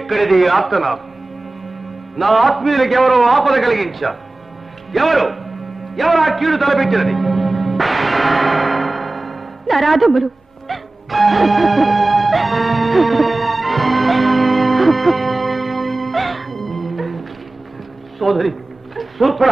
ఏమిటి ఆర్తనాథ్ నా ఆత్మీయులకు ఎవరో ఆపద కలిగించారు ఎవరు? ఎవరు ఆ కీడు తలపెట్టినది? నరాధములు. సోదరి సూర్పణ